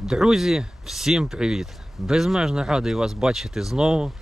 Друзі, всім привіт! Безмежно радий вас бачити знову.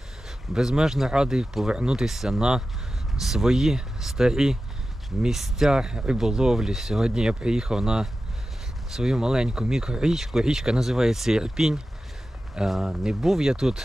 Безмежно радий повернутися на свої старі місця риболовлі. Сьогодні я приїхав на свою маленьку мікрорічку. Річка називається Ірпінь. Е, Не був я тут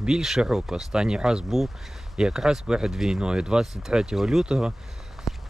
більше року. Останній раз був якраз перед війною, 23 лютого.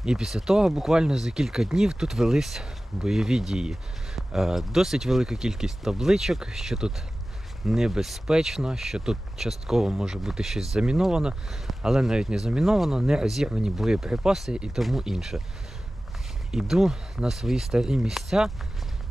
І після того буквально за кілька днів тут велись бойові дії. Е, Досить велика кількість табличок, що тут небезпечно, що тут частково може бути щось заміновано, але навіть не заміновано, не розірвані боєприпаси і тому інше. Іду на свої старі місця.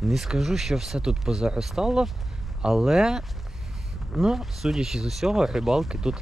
Не скажу, що все тут позаростало, але, ну, судячи з усього, рибалки тут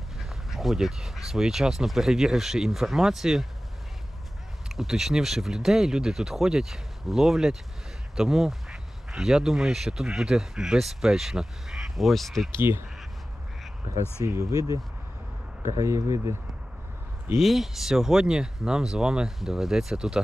ходять, своєчасно перевіривши інформацію, уточнивши в людей, люди тут ходять, ловлять. Тому я думаю, що тут буде безпечно. Ось такі красиві види, краєвиди. І сьогодні нам з вами доведеться тут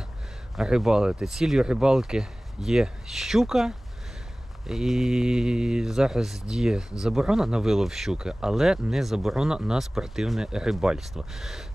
рибалити. Ціллю рибалки є щука. І зараз діє заборона на вилов щуки, але не заборона на спортивне рибальство.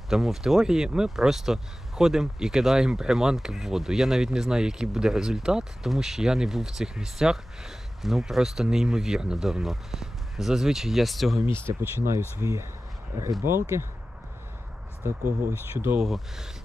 Тому в теорії ми просто ходимо і кидаємо приманки в воду. Я навіть не знаю, який буде результат, тому що я не був в цих місцях ну просто неймовірно давно. Зазвичай я з цього місця починаю свої рибалки з такого ось чудового.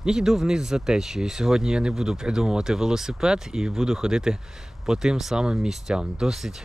І йду вниз за течією. Сьогодні я не буду придумувати велосипед і буду ходити по тим самим місцям. Досить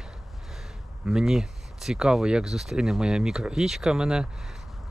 мені цікаво, як зустріне моя мікрорічка мене.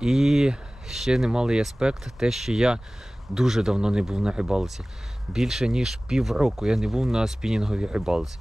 І ще немалий аспект, те, що я дуже давно не був на рибалці. Більше ніж півроку я не був на спінінговій рибалці.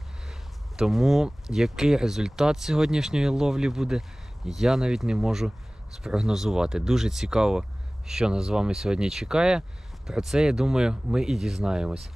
Тому який результат сьогоднішньої ловлі буде, я навіть не можу спрогнозувати. Дуже цікаво, що нас з вами сьогодні чекає. Про це, я думаю, ми і дізнаємось.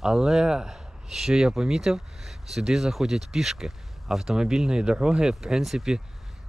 Але що я помітив, сюди заходять пішки. Автомобільної дороги, в принципі,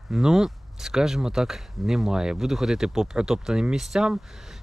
ну, скажімо так, немає. Буду ходити по протоптаним місцям,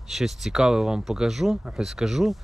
щось цікаве вам покажу, розкажу.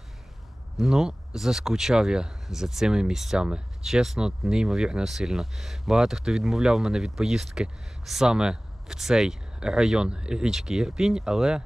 Ну, заскучав я за цими місцями. Чесно, неймовірно сильно. Багато хто відмовляв мене від поїздки саме в цей район річки Ірпінь, але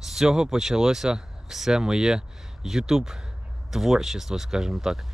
з цього почалося все моє YouTube творчество, скажімо так.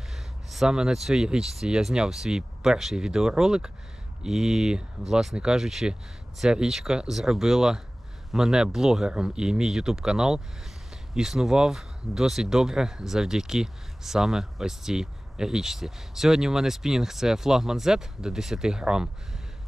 Саме на цій річці я зняв свій перший відеоролик, і, власне кажучи, ця річка зробила мене блогером і мій YouTube канал існував досить добре завдяки саме ось цій річці. Сьогодні в мене спінінг це флагман Z до 10 грам.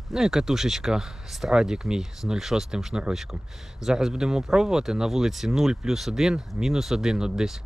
Ну і катушечка Страдік мій з 0,6 шнурочком. Зараз будемо пробувати на вулиці 0 плюс 1, мінус 1, от десь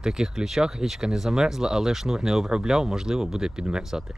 в таких ключах. Річка не замерзла, але шнур не обробляв, можливо, буде підмерзати.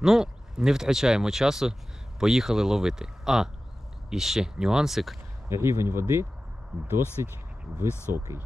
Ну, не втрачаємо часу, поїхали ловити. А, і ще нюансик. Рівень води досить високий.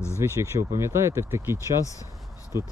Зазвичай, якщо ви пам'ятаєте, в такий час тут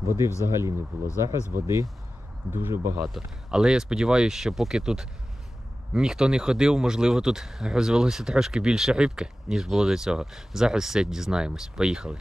води взагалі не було. Зараз води дуже багато. Але я сподіваюся, що поки тут ніхто не ходив, можливо, тут розвелося трошки більше рибки, ніж було до цього. Зараз все дізнаємось. Поїхали.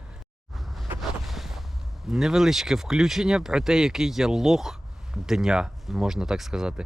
Невеличке включення про те, який я лох дня, можна так сказати.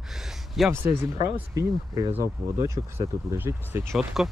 Я все зібрав, спінінг, прив'язав поводочок, все тут лежить, все чітко.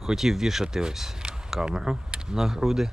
Хотів вішати ось камеру на груди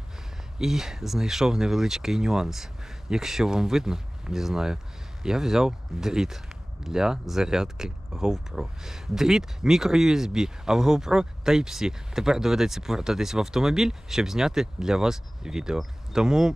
і знайшов невеличкий нюанс. Якщо вам видно, не знаю, я взяв дріт для зарядки GoPro. Дріт мікро-USB, а в GoPro Type-C. Тепер доведеться повертатись в автомобіль, щоб зняти для вас відео. Тому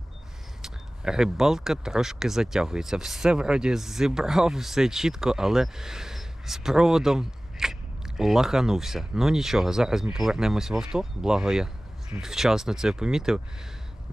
рибалка трошки затягується. Все вроді зібрав, все чітко, але з проводом лаханувся. Ну нічого, зараз ми повернемось в авто, благо я вчасно це помітив.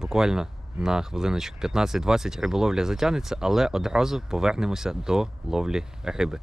Буквально на хвилиночок 15-20 риболовля затягнеться, але одразу повернемося до ловлі риби.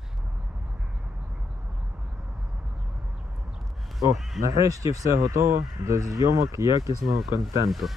О, нарешті все готово до зйомок якісного контенту.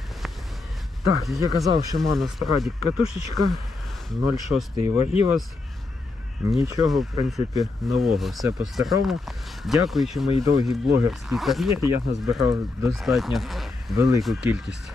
Так, як я казав, Шимана Страдік катушечка 0,6 Вагівас. Нічого, в принципі, нового, все по-старому. Дякуючи моїй довгій блогерській кар'єрі, я назбирав достатньо велику кількість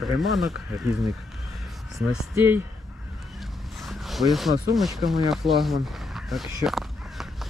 приманок, різних снастей. Поясна сумочка моя флагман. Так що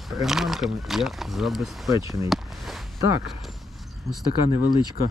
приманками я забезпечений. Так, ось така невеличка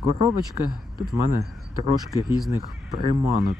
коробочка. Тут в мене трошки різних приманок.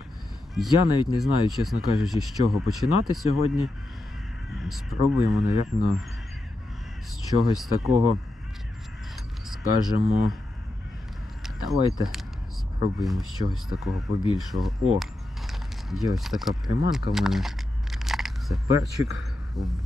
Я навіть не знаю, чесно кажучи, з чого починати сьогодні. Спробуємо, напевно, з чогось такого, скажемо. Давайте спробуємо з чогось такого побільшого. О! Є ось така приманка в мене. Це перчик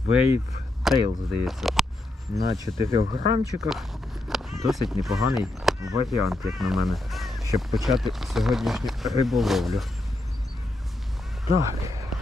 Wave Tail, здається. На 4 грамчиках. Досить непоганий варіант, як на мене, щоб почати сьогоднішню риболовлю. Так,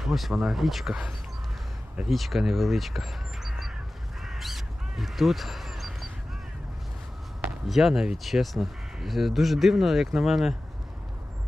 ось вона річка. Річка невеличка. І тут я навіть чесно. Дуже дивно, як на мене,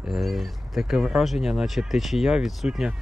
е, таке враження, наче течія відсутня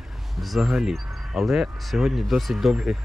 взагалі. Але сьогодні досить добрі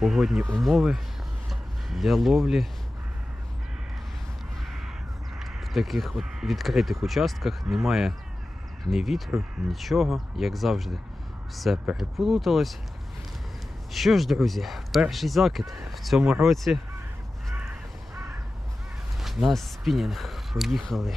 погодні умови для ловлі в таких от відкритих участках. Немає ні вітру, нічого, як завжди, все переплуталось. Що ж, друзі, перший закид в цьому році на спінінг. Поїхали.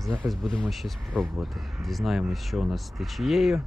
Зараз будемо щось пробувати. Дізнаємось, що у нас з течією.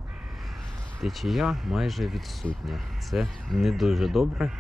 Течія майже відсутня. Це не дуже добре,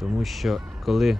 тому що коли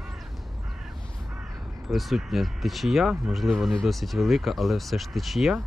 присутня течія, можливо, не досить велика, але все ж течія,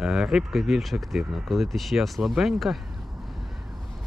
е, рибка більш активна. Коли течія слабенька,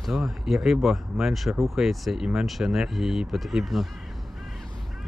то і риба менше рухається і менше енергії їй потрібно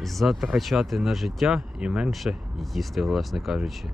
затрачати на життя і менше їсти, власне кажучи.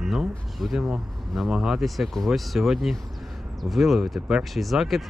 Ну, будемо намагатися когось сьогодні виловити. Перший закид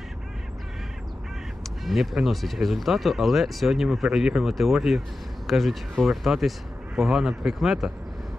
не приносить результату, але сьогодні ми перевіримо теорію. Кажуть, повертатись погана прикмета.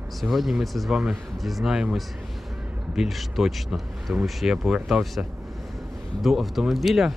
Сьогодні ми це з вами дізнаємось більш точно, тому що я повертався до автомобіля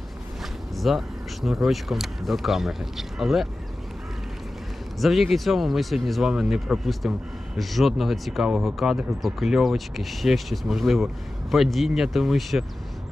за шнурочком до камери. Але завдяки цьому ми сьогодні з вами не пропустимо жодного цікавого кадру, покльовочки, ще щось, можливо, падіння, тому що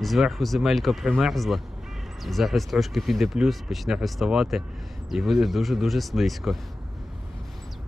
зверху земелька примерзла. Зараз трошки піде плюс, почне розставати і буде дуже-дуже слизько.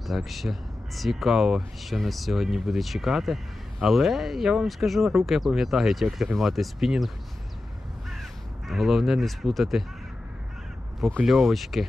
Так що цікаво, що нас сьогодні буде чекати. Але я вам скажу, руки пам'ятають, як тримати спінінг. Головне не сплутати покльовочки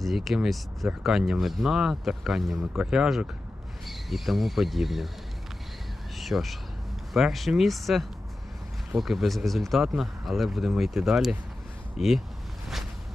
з якимись торканнями дна, торканнями коряжок і тому подібне. Що ж, перше місце поки безрезультатно, але будемо йти далі і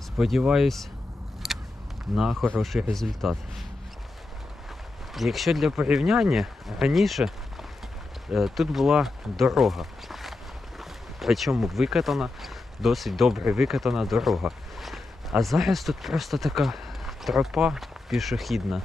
сподіваюсь на хороший результат. Якщо для порівняння, раніше е, тут була дорога. Причому викатана, досить добре викатана дорога. А зараз тут просто така тропа пішохідна.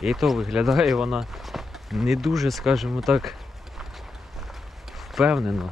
І то виглядає вона не дуже, скажімо так, впевнено.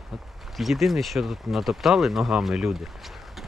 Єдине, що тут натоптали ногами люди,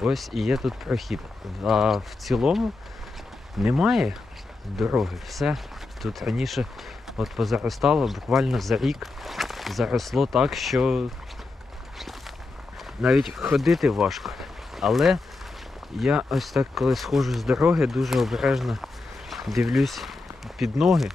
ось і є тут прохід. А в цілому немає дороги. Все. Тут раніше от позаростало буквально за рік заросло так, що навіть ходити важко. Але я ось так, коли сходжу з дороги, дуже обережно дивлюсь під ноги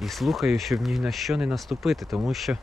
і слухаю, щоб ні на що не наступити, тому що,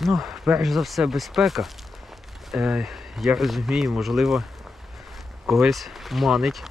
ну, перш за все, безпека. Е, я розумію, можливо, когось манить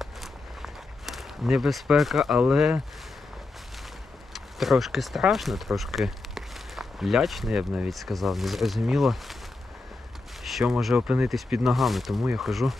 небезпека, але трошки страшно, трошки лячно, я б навіть сказав, незрозуміло, що може опинитись під ногами, тому я хожу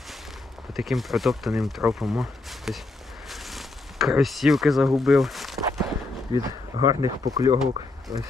по таким протоптаним тропам. О, кросівки загубив від гарних покльовок. Ось.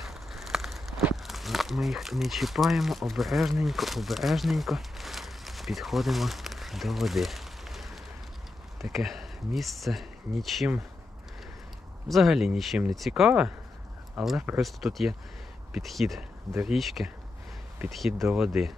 Ми їх не чіпаємо, обережненько, обережненько підходимо до води. Таке місце нічим, взагалі нічим не цікаве, але просто тут є підхід до річки, підхід до води.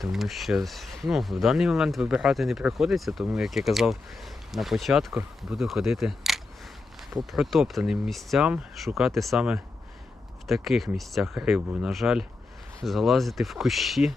Тому що ну, в даний момент вибирати не приходиться, тому як я казав на початку, буду ходити по протоптаним місцям, шукати саме в таких місцях рибу. На жаль, залазити в кущі.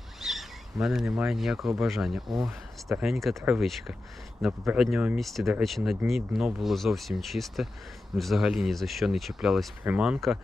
У мене немає ніякого бажання. О, старенька травичка. На попередньому місці, до речі, на дні дно було зовсім чисте. Взагалі ні за що не чіплялась приманка.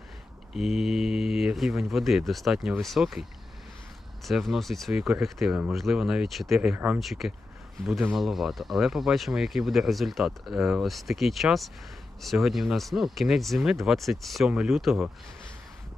І рівень води достатньо високий. Це вносить свої корективи. Можливо, навіть 4 грамчики буде маловато. Але побачимо, який буде результат. Е, Ось такий час. Сьогодні в нас ну, кінець зими, 27 лютого.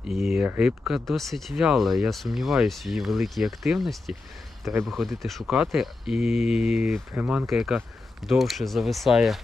І рибка досить вяла. Я сумніваюся в її великій активності. Треба ходити шукати. І приманка, яка довше зависає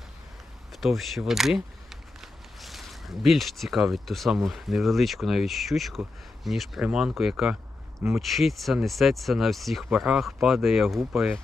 в товщі води, більш цікавить ту саму невеличку навіть щучку, ніж приманку, яка мочиться, несеться на всіх парах, падає, гупає.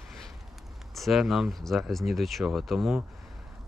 Це нам зараз ні до чого. Тому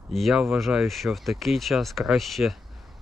я вважаю, що в такий час краще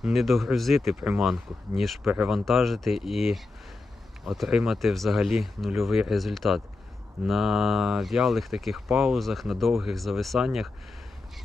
не догрузити приманку, ніж перевантажити і отримати взагалі нульовий результат. На вялих таких паузах, на довгих зависаннях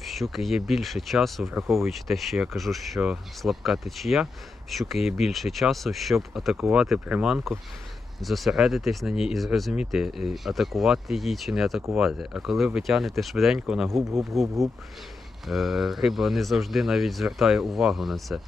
в щуки є більше часу, враховуючи те, що я кажу, що слабка течія, в щуки є більше часу, щоб атакувати приманку, зосередитись на ній і зрозуміти, е, атакувати її чи не атакувати. А коли ви тягнете швиденько, вона губ-губ-губ-губ, риба не завжди навіть звертає увагу на це.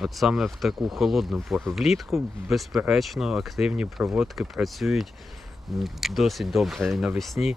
От саме в таку холодну пору. Влітку, безперечно, активні проводки працюють досить добре і навесні.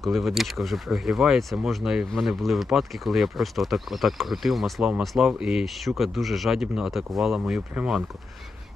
Коли водичка вже прогрівається, можна. В мене були випадки, коли я просто отак, отак крутив, маслав, маслав, і щука дуже жадібно атакувала мою приманку.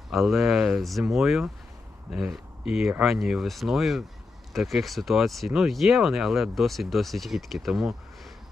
Але зимою е, і ранньою весною таких ситуацій ну, є вони, але досить-досить рідкі. Тому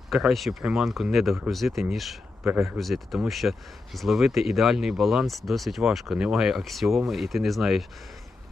краще приманку не догрузити, ніж перегрузити. Тому що зловити ідеальний баланс досить важко. Немає аксіоми, і ти не знаєш,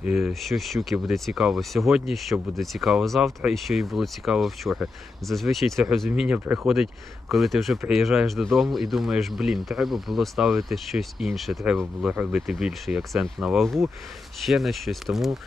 е, що щуки буде цікаво сьогодні, що буде цікаво завтра і що їй було цікаво вчора. Зазвичай це розуміння приходить, коли ти вже приїжджаєш додому і думаєш, блін, треба було ставити щось інше, треба було робити більший акцент на вагу, ще на щось. Тому,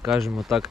скажімо так,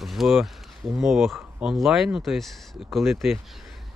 в умовах онлайну, тобто, коли ти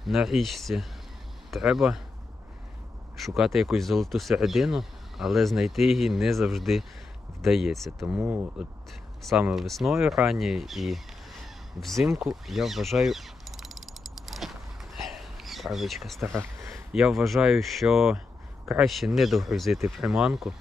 на річці, треба шукати якусь золоту середину, але знайти її не завжди вдається. Тому от саме весною ранньою і взимку я вважаю. Травичка стара. Я вважаю, що краще не догрузити приманку,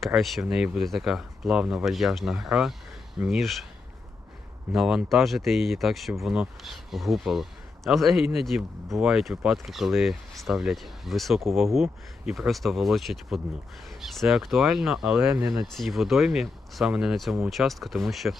краще в неї буде така плавна вальяжна гра, ніж навантажити її так, щоб воно гупало. Але іноді бувають випадки, коли ставлять високу вагу і просто волочать по дну. Це актуально, але не на цій водоймі, саме не на цьому участку, тому що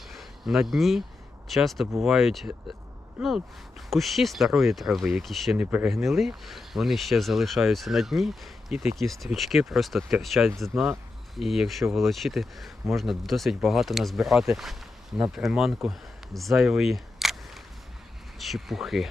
на дні часто бувають ну, кущі старої трави, які ще не перегнили, вони ще залишаються на дні, і такі стрічки просто терчать з дна. І якщо волочити, можна досить багато назбирати на приманку зайвої чепухи.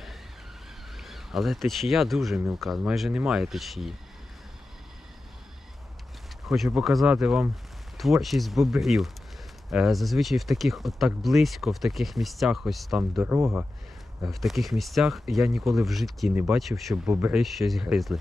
Але течія дуже мілка, майже немає течії. Хочу показати вам творчість бобрів. Е, Зазвичай в таких от близько, в таких місцях, ось там дорога. е, В таких місцях я ніколи в житті не бачив, щоб бобри щось гризли.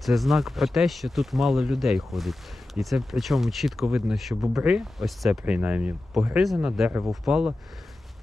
Це знак про те, що тут мало людей ходить. І це причому чітко видно, що бобри, ось це принаймні, погризено, дерево впало,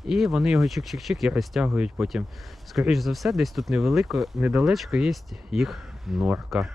і вони його чик-чик-чик і розтягують потім. Скоріше за все, десь тут невелико, недалечко є їх норка.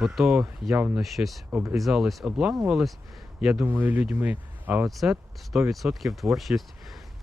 Бо то явно щось обрізалось, обламувалось, я думаю, людьми. А оце 100% творчість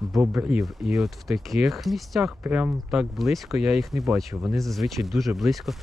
бобрів. І от в таких місцях, прям так близько, я їх не бачив. Вони зазвичай дуже близько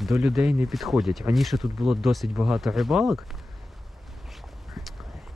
до людей не підходять. Раніше тут було досить багато рибалок.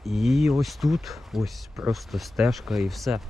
І ось тут ось просто стежка і все.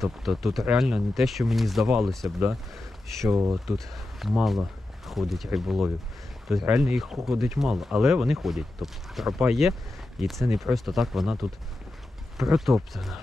Тобто тут реально не те, що мені здавалося б, да, що тут мало ходить риболовів. Тут реально їх ходить мало, але вони ходять. Тобто тропа є, і це не просто так вона тут протоптана.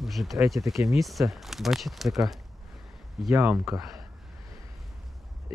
Вже третє таке місце, бачите, така ямка.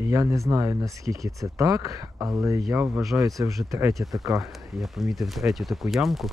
Я не знаю наскільки це так, але я вважаю, це вже третя така. Я помітив третю таку ямку.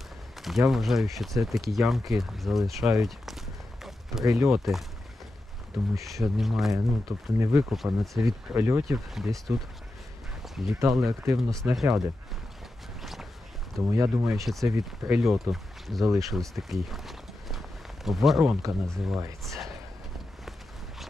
Я вважаю, що це такі ямки залишають прильоти. Тому що немає, ну тобто не викопано, це від прильотів десь тут літали активно снаряди. Тому я думаю, що це від прильоту залишилось такий. Воронка називається.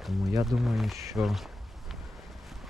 Тому я думаю, що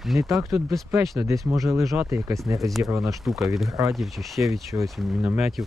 не так тут безпечно, десь може лежати якась нерозірвана штука від градів чи ще від чогось, від мінометів.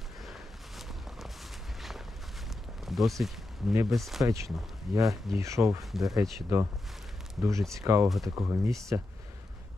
Досить небезпечно. Я дійшов, до речі, до дуже цікавого такого місця.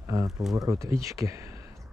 Е, Поворот річки.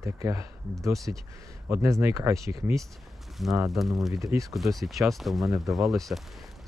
Таке досить одне з найкращих місць на даному відрізку. Досить часто в мене вдавалося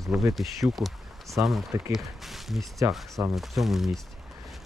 зловити щуку саме в таких місцях, саме в цьому місці.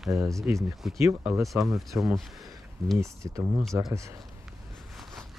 Е, З різних кутів, але саме в цьому місці. Тому зараз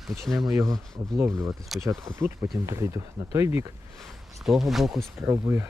почнемо його обловлювати. Спочатку тут, потім перейду на той бік, з того боку спробую.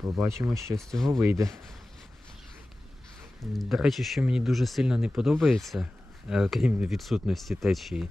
Побачимо, що з цього вийде. До речі, що мені дуже сильно не подобається, е, крім відсутності течії,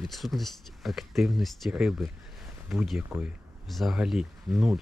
відсутність активності риби будь-якої. Взагалі нуль.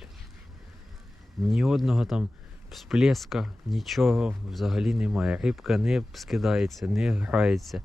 Ні одного там всплеска, нічого взагалі немає. Рибка не скидається, не грається,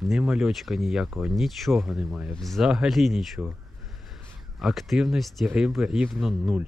ні мальочка ніякого, нічого немає. Взагалі нічого. Активності риби рівно нуль.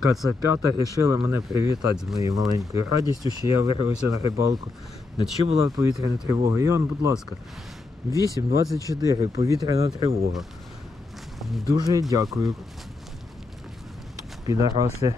Кацапята рішили мене привітати з моєю маленькою радістю, що я вирвався на рибалку. Вночі була повітряна тривога. Іон, будь ласка, 8.24 повітряна тривога. Дуже дякую. Підараси.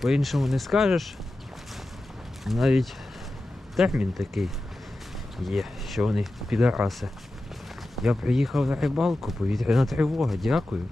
По-іншому не скажеш. Навіть термін такий є, що вони підараси. Я приїхав на рибалку, повітряна тривога, дякую.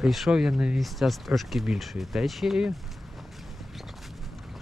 Прийшов я на місця з трошки більшою течією.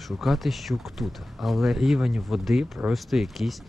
Шукати щук тут. Але рівень води просто якийсь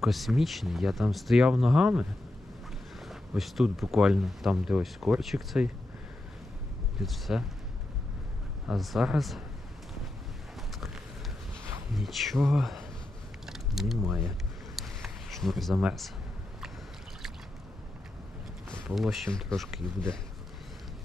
космічний. Я там стояв ногами. Ось тут буквально, там де ось корчик цей. Тут все. А зараз нічого немає. Шнур замерз. Полощем трошки і буде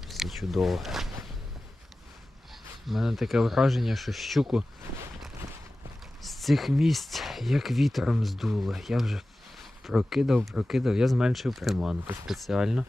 все чудово. У мене таке враження, що щуку з цих місць як вітром здуло. Я вже прокидав, прокидав, я зменшив приманку спеціально.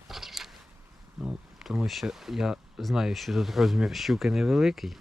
Ну, тому що я знаю, що тут розмір щуки невеликий.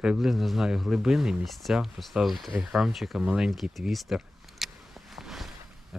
Приблизно знаю глибини, місця, поставив 3 грамчика, маленький твістер.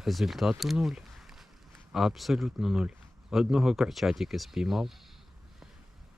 Результату нуль. Абсолютно нуль. Одного корча тільки спіймав.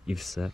І все.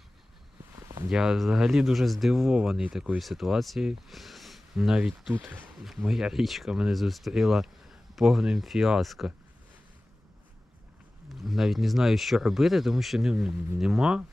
Я взагалі дуже здивований такою ситуацією. Навіть тут моя річка мене зустріла повним фіаско. Навіть не знаю, що робити, тому що ну, нема.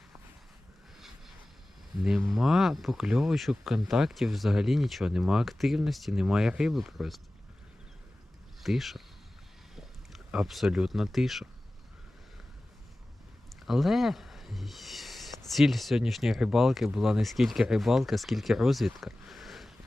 Нема покльовочок, контактів, взагалі нічого. Нема активності, немає риби просто. Тиша. Абсолютно тиша. Але ціль сьогоднішньої рибалки була не скільки рибалка, скільки розвідка.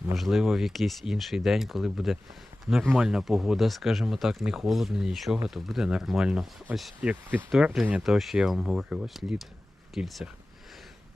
Можливо, в якийсь інший день, коли буде нормальна погода, скажімо так, не холодно, нічого, то буде нормально. Ось як підтвердження того, що я вам говорив, ось лід в кільцях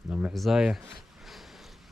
намерзає.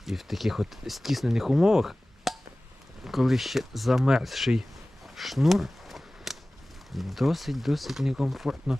І в таких от стіснених умовах, коли ще замерзший шнур, досить-досить некомфортно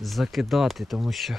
закидати, тому що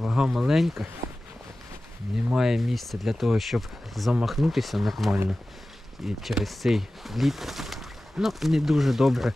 вага маленька, немає місця для того, щоб замахнутися нормально. І через цей лід ну, не дуже добре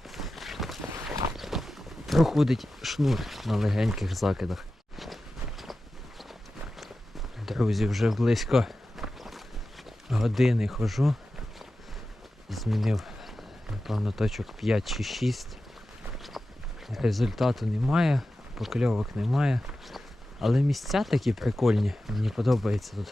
проходить шнур на легеньких закидах. Друзі, вже близько години хожу. Змінив, напевно, точок 5 чи 6. Результату немає, покльовок немає. Але місця такі прикольні, мені подобається тут.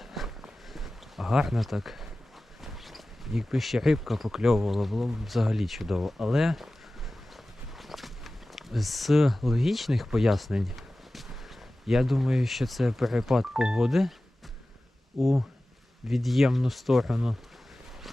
Гарно так. Якби ще рибка покльовувала, було б взагалі чудово. Але з логічних пояснень, я думаю, що це перепад погоди у від'ємну сторону.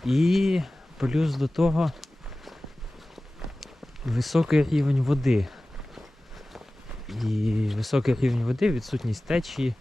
І плюс до того високий рівень води. І високий рівень води, відсутність течії,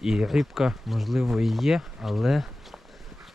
І рибка, можливо, і є, але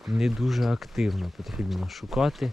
не дуже активно. Потрібно шукати,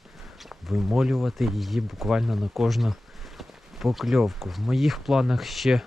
вимолювати її буквально на кожну покльовку. В моїх планах ще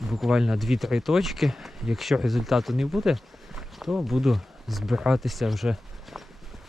буквально 2-3 точки. Якщо результату не буде, то буду збиратися вже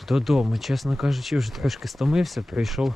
додому. Чесно кажучи, вже трошки стомився, прийшов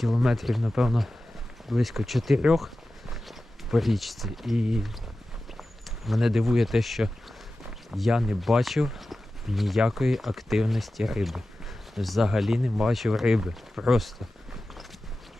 кілометрів, напевно, близько 4 по річці. І мене дивує те, що я не бачив ніякої активності риби. Взагалі не бачив риби. Просто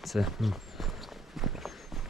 це ну,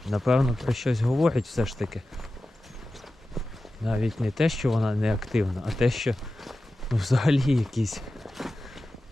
напевно про щось говорить все ж таки. Навіть не те, що вона не активна, а те, що ну, взагалі якийсь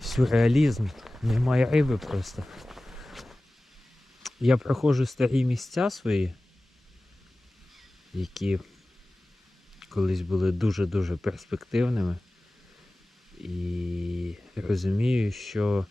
сюрреалізм. Немає риби просто. Я проходжу старі місця свої, які колись були дуже-дуже перспективними. І розумію, що,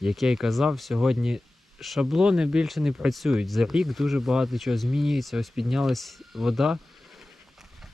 як я й казав, сьогодні шаблони більше не працюють. За рік дуже багато чого змінюється. Ось піднялась вода.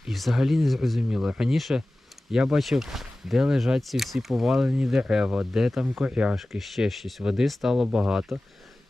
І взагалі не зрозуміло. Раніше я бачив, де лежать ці всі повалені дерева, де там коряшки, ще щось. Води стало багато.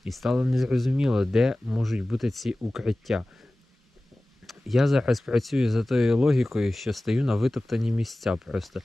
І стало незрозуміло, де можуть бути ці укриття. Я зараз працюю за тою логікою, що стою на витоптані місця просто.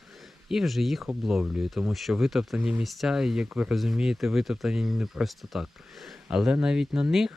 І вже їх обловлюю, тому що витоптані місця, як ви розумієте, витоптані не просто так. Але навіть на них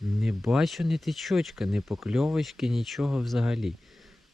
не бачу ні тичочка, ні покльовочки, нічого взагалі.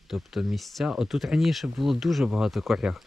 Тобто місця. Отут раніше було дуже багато корях.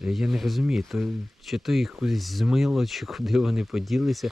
Я не розумію, то, чи то їх кудись змило, чи куди вони поділися.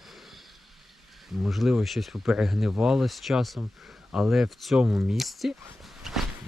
Можливо, щось поперегнивало з часом. Але в цьому місці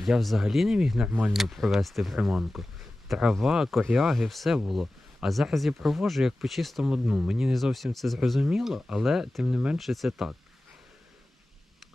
я взагалі не міг нормально провести приманку. Трава, коряги, все було. А зараз я провожу як по чистому дну. Мені не зовсім це зрозуміло, але тим не менше це так.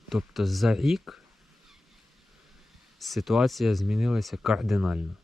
Тобто за рік ситуація змінилася кардинально.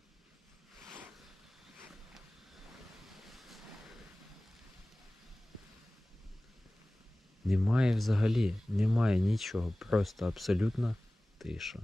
Немає взагалі, немає нічого, просто абсолютна тиша.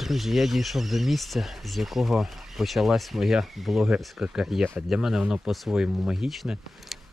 Друзі, я дійшов до місця, з якого почалась моя блогерська кар'єра. Для мене воно по-своєму магічне.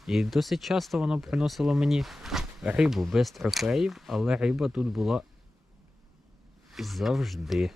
І досить часто воно приносило мені рибу без трофеїв, але риба тут була завжди.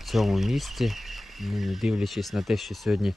В цьому місці, ну, не дивлячись на те, що сьогодні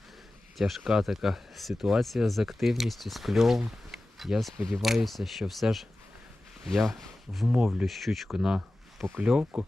тяжка така ситуація з активністю, з кльовом. Я сподіваюся, що все ж я вмовлю щучку на покльовку.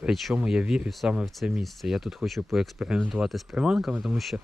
Причому я вірю саме в це місце. Я тут хочу поекспериментувати з приманками, тому що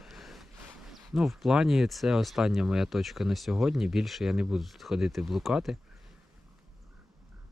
ну, в плані це остання моя точка на сьогодні. Більше я не буду тут ходити блукати,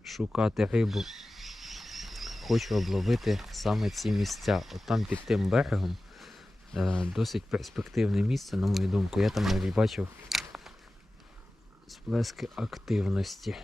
шукати рибу. Хочу обловити саме ці місця. От там під тим берегом е, досить перспективне місце, на мою думку. Я там навіть бачив сплески активності.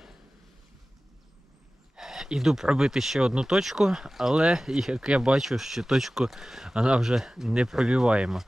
Іду пробити ще одну точку, але як я бачу, що точку вона вже не пробиваємо.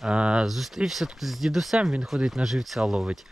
А, зустрівся тут з дідусем, він ходить на живця ловить.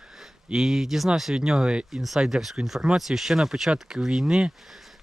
І дізнався від нього інсайдерську інформацію. Ще на початку війни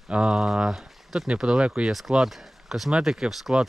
а, тут неподалеку є склад косметики. В склад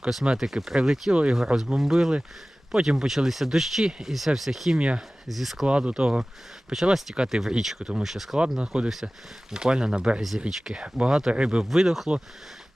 косметики прилетіло, його розбомбили. Потім почалися дощі, і вся вся хімія зі складу того почала стікати в річку, тому що склад знаходився буквально на березі річки. Багато риби видохло,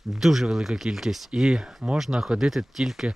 дуже велика кількість, і можна ходити тільки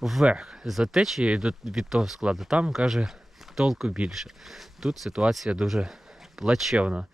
вверх за течією від того складу. Там каже толку більше. Тут ситуація дуже плачевна.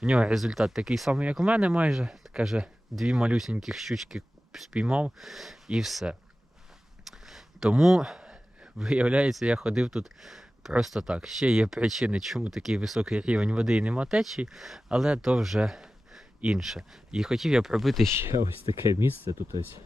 В нього результат такий самий, як у мене майже. Каже, дві малюсіньких щучки спіймав і все. Тому, виявляється, я ходив тут просто так. Ще є причини, чому такий високий рівень води і нема течії, але то вже інше. І хотів я пробити ще ось таке місце. Тут ось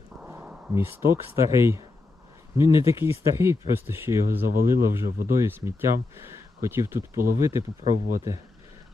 місток старий. Ну, не такий старий, просто що його завалило вже водою, сміттям. Хотів тут половити, попробувати,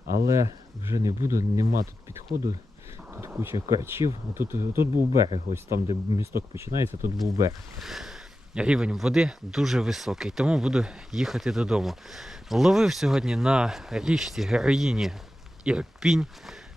але вже не буду, нема тут підходу. Тут куча корчів. Тут, тут був берег, ось там, де місток починається, тут був берег. Рівень води дуже високий, тому буду їхати додому. Ловив сьогодні на річці героїні Ірпінь.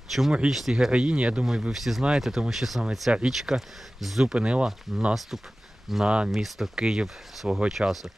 Чому річці героїні? Я думаю, ви всі знаєте, тому що саме ця річка зупинила наступ на місто Київ свого часу.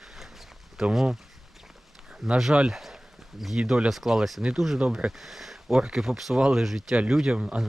Тому, на жаль, її доля склалася не дуже добре. Орки попсували життя людям, а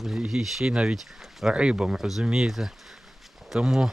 ще й навіть рибам, розумієте? Тому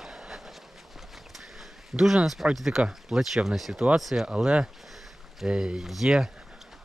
дуже насправді така плачевна ситуація, але е, є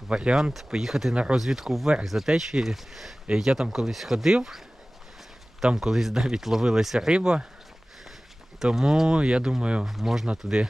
варіант поїхати на розвідку вверх за течією. Е, Я там колись ходив, там колись навіть ловилася риба, тому я думаю, можна туди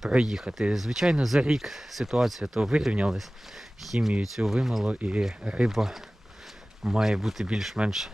проїхати. Звичайно, за рік ситуація то вирівнялась, хімію цю вимило і риба має бути більш-менш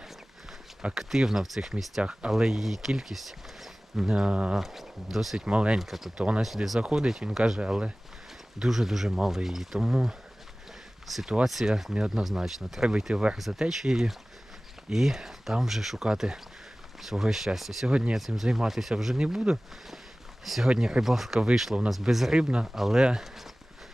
активна в цих місцях, але її кількість досить маленька. Тобто вона сюди заходить, він каже, але дуже-дуже мало її. Тому ситуація неоднозначна. Треба йти вверх за течією і там вже шукати свого щастя. Сьогодні я цим займатися вже не буду. Сьогодні рибалка вийшла у нас безрибна, але,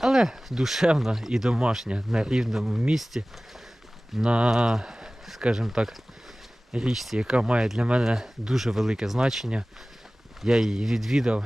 але душевна і домашня на рівному місці, на, скажімо так, річці, яка має для мене дуже велике значення. Я її відвідав,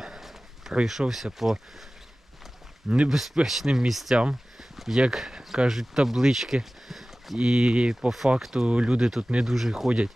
пройшовся по небезпечним місцям, як кажуть таблички. І по факту люди тут не дуже ходять.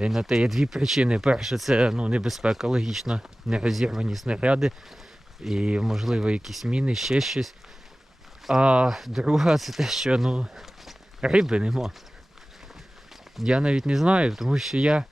І на те є дві причини. Перше, це ну, небезпека, логічно, нерозірвані снаряди і, можливо, якісь міни, ще щось. А друга це те, що ну, риби нема. Я навіть не знаю, тому що я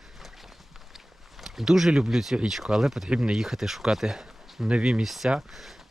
дуже люблю цю річку, але потрібно їхати шукати нові місця,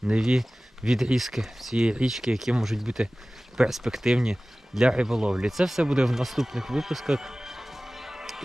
нові відрізки цієї річки, які можуть бути перспективні для риболовлі. Це все буде в наступних випусках.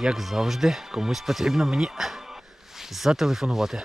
Як завжди, комусь потрібно мені зателефонувати.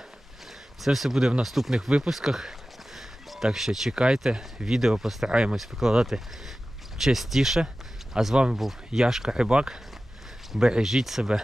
Це все буде в наступних випусках. Так що чекайте, відео постараємось викладати частіше. А з вами був Яшка Рибак. Бережіть себе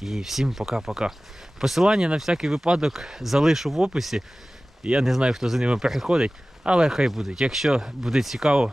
і всім пока-пока. Посилання на всякий випадок залишу в описі. Я не знаю, хто за ними переходить, але хай будуть. Якщо буде цікаво,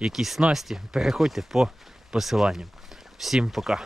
якісь снасті, переходьте по посиланням. Всім пока.